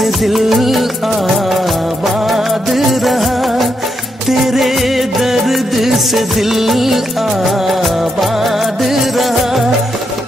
से दिल आबाद रहा, तेरे दर्द से दिल आबाद रहा।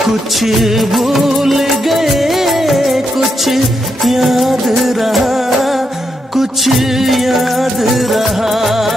कुछ भूल गए, कुछ याद रहा, कुछ याद रहा।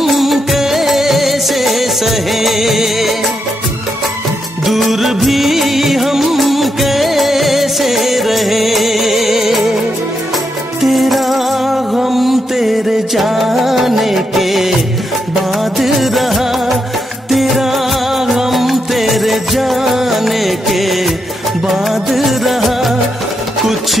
कुछ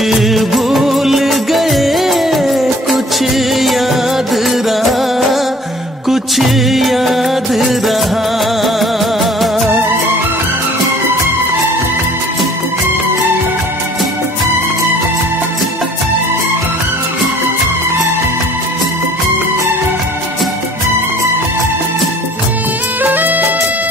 भूल गए कुछ याद रहा कुछ याद रहा।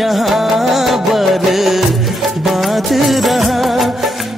जहाँ बर बात रहा,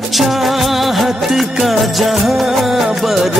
चाहत का जहाँ बर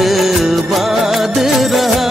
बात रहा।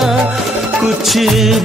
कुछ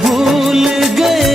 भूल गए,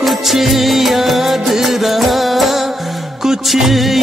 कुछ याद रहा, कुछ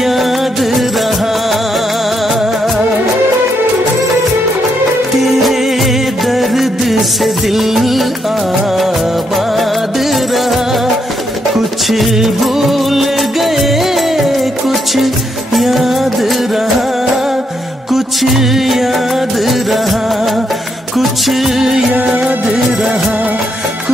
याद रहा। तेरे दर्द से दिल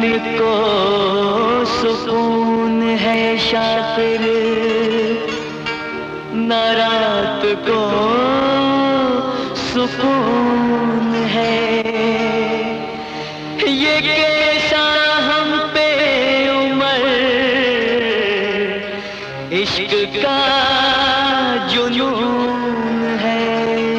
दिन को सुकून है शाकिर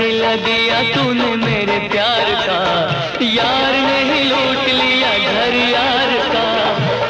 सिला दिया तूने मेरे प्यार का। यार, नहीं लूट लिया घर यार का।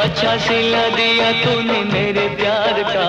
अच्छा सिला दिया तूने मेरे प्यार का।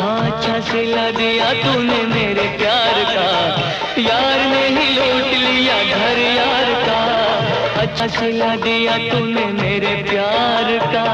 हाँ अच्छा सिला दिया तूने मेरे प्यार का। यार, नहीं लूट लिया घर यार का। अच्छा सिला दिया तूने मेरे प्यार का।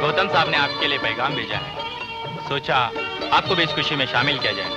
गौतम साहब ने आपके लिए पैगाम भेजा है। सोचा आपको भी इस खुशी में शामिल किया जाए।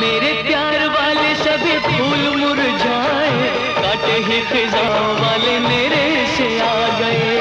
मेरे प्यार वाले सभी फूल मुरझाए, काटे ही वाले मेरे से आ गए।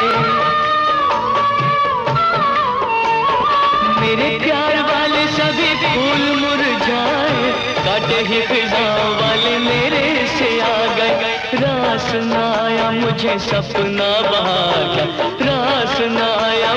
मेरे प्यार वाले सभी फूल मुरझाए, काटे ही खिजाओं वाले मेरे से आ गए। रास न आया, मुझे सपना बहा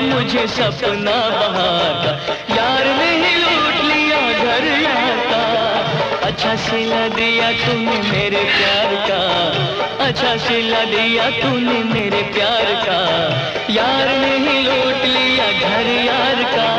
मुझे सपना बहार का यार नहीं लूट लिया, घर यार का अच्छा सिला दिया तूने मेरे प्यार का। अच्छा सिला दिया तूने मेरे प्यार का। यार नहीं लूट लिया, घर यार का।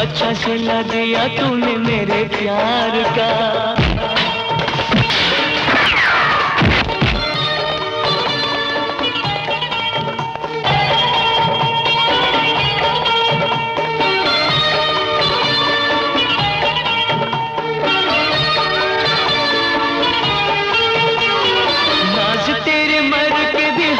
अच्छा सिला दिया तूने मेरे प्यार का।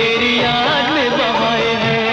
तेरी याद में बहाए हैं।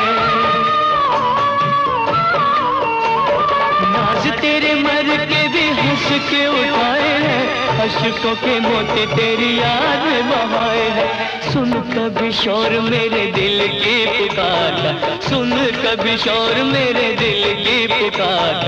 नाज तेरे मर के भी हंस के उठाए हैं। अशकों के मोती तेरी याद में बहाए हैं। सुन कभी शोर मेरे दिल की पुकार सुन कभी शोर मेरे दिल की पुकार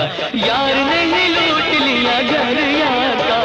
यार नहीं लूट लिया घर यार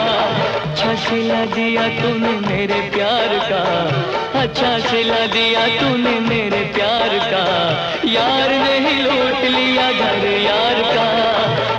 सिला दिया तूने मेरे प्यार का। अच्छा सिला दिया तूने मेरे प्यार का। यार नहीं लौट लिया घर यार का।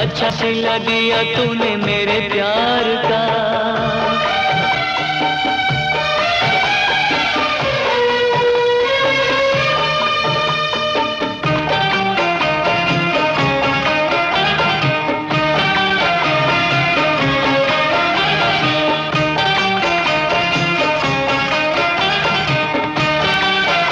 अच्छा सिला दिया तूने मेरे प्यार का।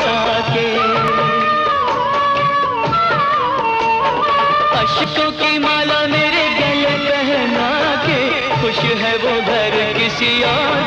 का अशकों की माला मेरे गले पहना के खुश है वो घर किसी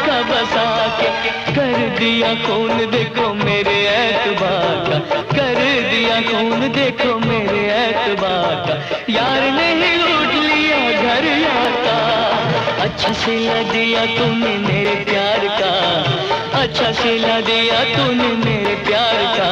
का बसा के कर दिया खून देखो मेरे ऐतबार का, कर दिया खून देखो मेरे ऐतबार का। यार नहीं लूट लिया घर यार का। अच्छा सिला दिया तुमने मेरे प्यार अच्छा सिला दिया तूने मेरे प्यार का।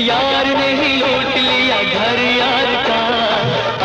यार नहीं लूट लिया घर यार का।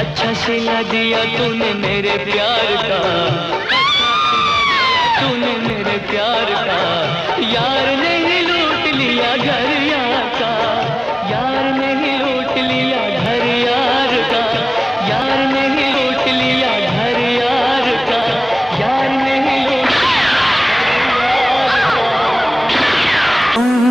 अच्छा सिला दिया तूने मेरे प्यार का। तूने मेरे प्यार का। यार नहीं लूट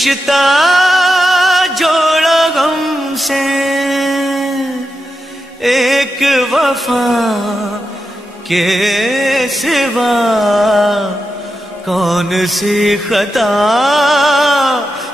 रिश्ता जोड़ा गम से। एक वफा के सिवा कौन सी खता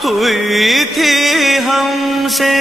हुई थी हमसे?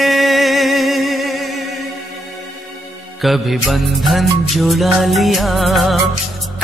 कभी बंधन जुड़ा लिया,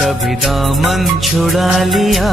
कभी दामन छुड़ा लिया।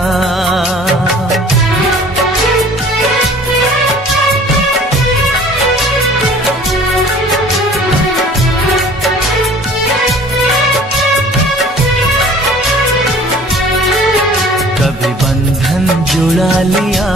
जुड़ा लिया,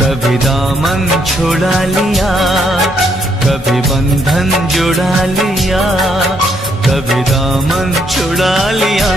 कभी दामन छुड़ा लिया, कभी बंधन जुड़ा लिया, कभी दामन छुड़ा लिया।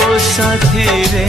ओ साथी रे,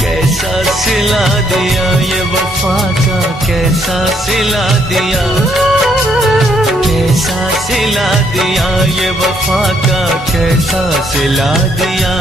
कैसा सिला दिया ये वफा का, कैसा सिला दिया, कैसा सिला दिया ये वफा का, कैसा सिला दिया।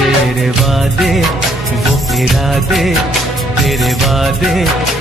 तेरे वादे, वो इरादे, तेरे वादे,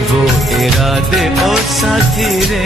वो इरादे, ओ साथी रे।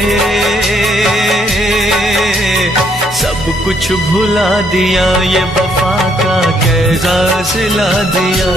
सब कुछ भुला दिया, ये वफा का कैसा सिला दिया।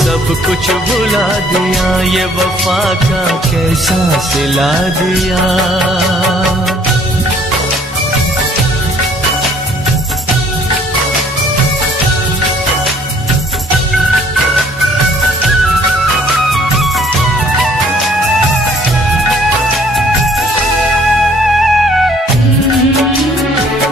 सब कुछ भुला दिया, ये वफा का कैसा सिला दिया।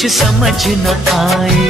कुछ समझ न आए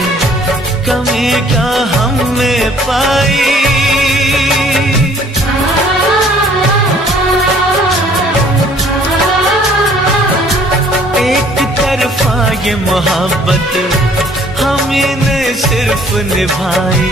कमी क्या हम में पाई। एक तरफा ये मोहब्बत हमें ने सिर्फ़ निभाई,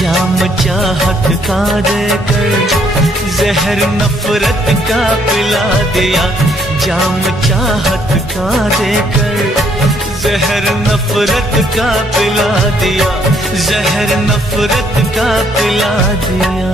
जाम चाहत का देकर जहर नफरत का पिला दिया, जाम चाहत का देकर जहर नफरत का पिला दिया, जहर नफरत का पिला दिया।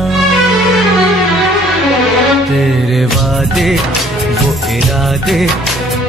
तेरे वादे, वो इरादे,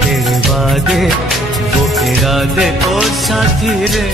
तेरे वादे, वो इरादे ओ साथी रे।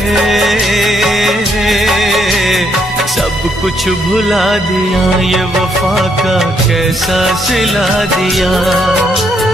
सब कुछ भुला दिया, ये वफा का कैसा सिला दिया।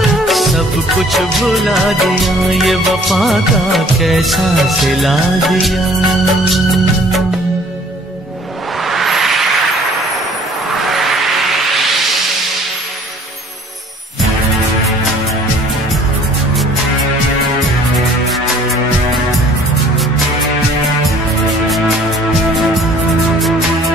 सब कुछ भुला दिया ये वफा का कैसा सिला दिया।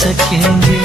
सकेंगे,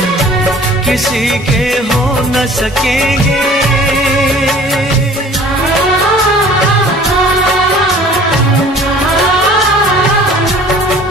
किसी के हो न सकेंगे।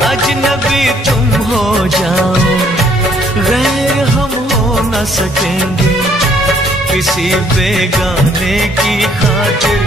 अजनबी तुम हो जाओ गैर हम हो न सकेंगे। किसी बेगाने की खातिर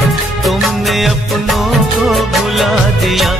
तुमने अपनों को भुला दिया।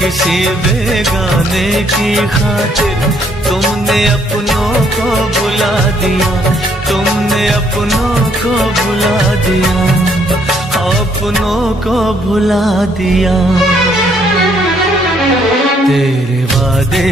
किसी बेगाने की खातिर तुमने अपनों को बुला दिया, तुमने अपनों को बुला दिया, अपनों को भुला दिया। तेरे वादे,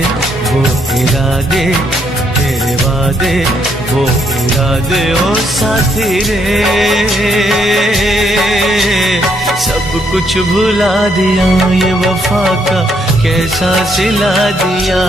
वो इरादे, तेरे वादे, वो इरादे ओ साथी रे सब कुछ भुला दिया, ये वफा का कैसा सिला दिया।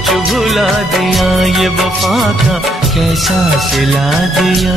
कुछ भुला दिया ये वफा का कैसा सिला दिया?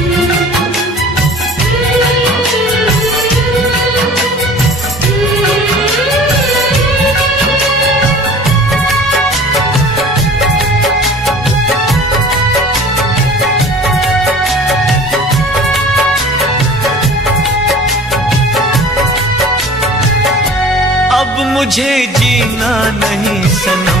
नहीं सनम,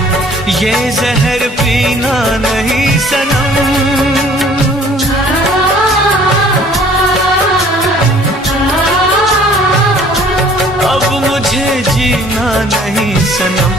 ये जहर पीना नहीं सनम। अब मुझे जीना नहीं सनम,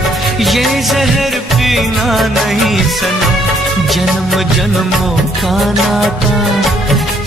ये जहर पीना नहीं सनम। जन्म जन्मों का नाता,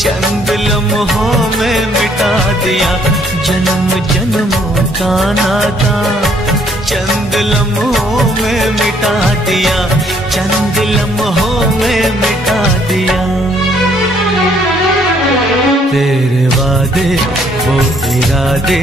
चंद लम्हों में मिटा दिया। जन्म जन्मों का नाता चंद लम्हों में मिटा दिया, चंद लम्हों में मिटा दिया। तेरे वादे वो इरादे,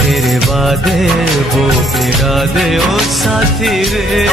तेरे वादे वो इरादे, ओ साथी रे।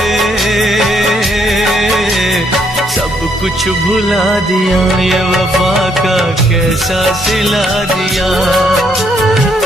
सब कुछ भुला दिया, ये वफा का कैसा सिला दिया।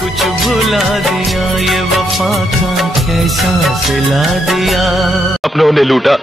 कुछ भुला दिया, ये वफा का कैसा सिला दिया। अपनों ने लूटा,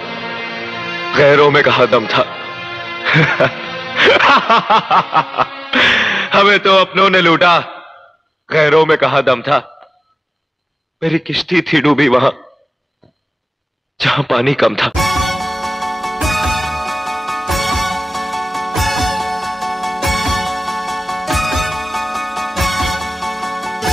गैरों में कहा दम था। हमें तो अपनों ने लूटा, गैरों में कहा दम था। मेरी किश्ती थी डूबी वहाँ, जहाँ पानी कम था।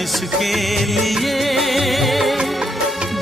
जिसके लिए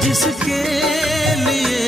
जिसके लिए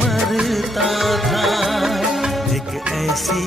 मरता था। एक ऐसी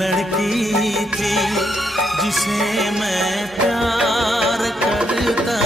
लड़की थी जिसे मैं प्यार करता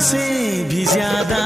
से भी ज़्यादा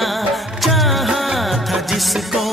चाहा था जिसको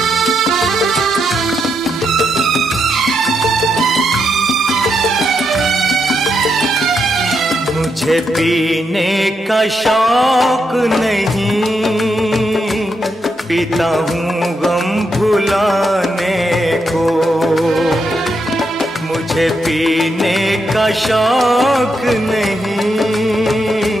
पीने का शौक नहीं।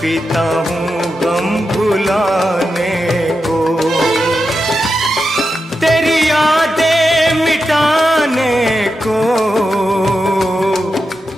पीता हूँ गम भुलाने को। तेरी यादें मिटाने को।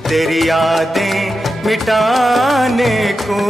तेरी यादें मिटाने को।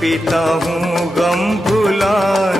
पीता हूँ गम भुलाने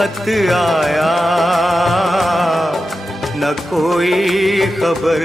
खत आया, न कोई खबर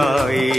आई।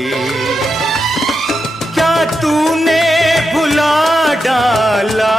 क्या तूने भुला डाला?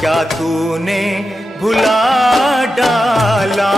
क्या तूने भुला डाला?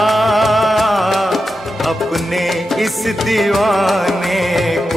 अपने इस दीवाने को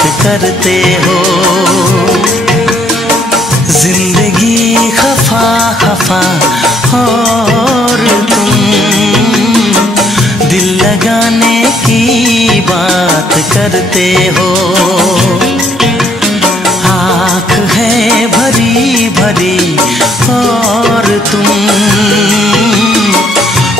बात करते हो। ज़िंदगी खफा खफा, और तुम दिल लगाने की बात करते हो। आँख है भरी भरी, और तुम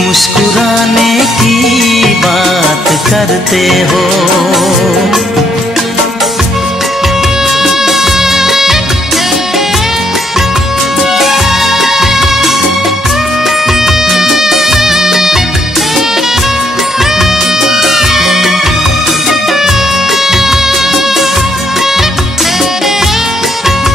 मुस्कुराने की बात करते हो।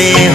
करते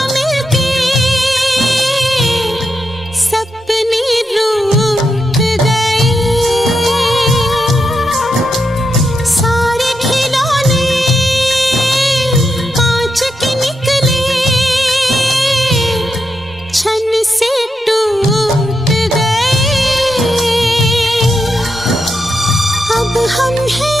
Hey.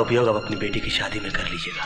उपयोग आप अपनी बेटी की शादी में कर लीजिए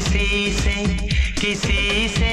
किसी से किसी से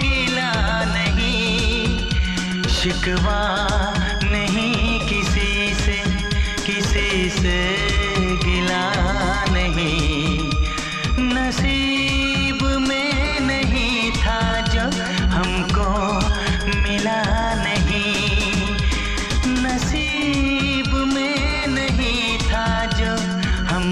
गिला नहीं। शिकवा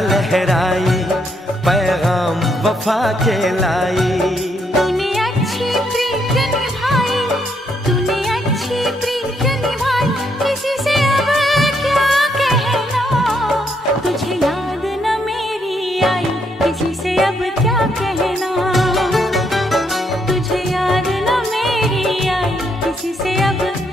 लहराई पैगाम वफा के लाई।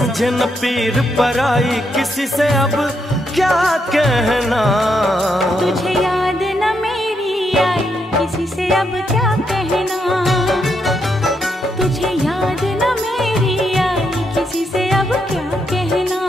समझे न पीर पराई किसी से अब क्या कहना? तुझे याद न मेरी आई किसी से अब क्या कहना? तुझे याद न मेरी आई किसी से अब क्या कहना?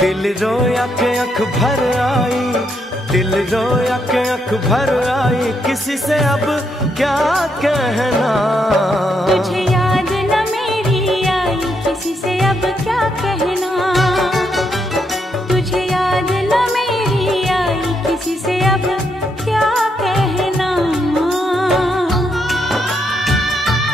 दिल रोया के अख भर आई दिल रोया के अख भर आई किसी से अब क्या कहना? तुझे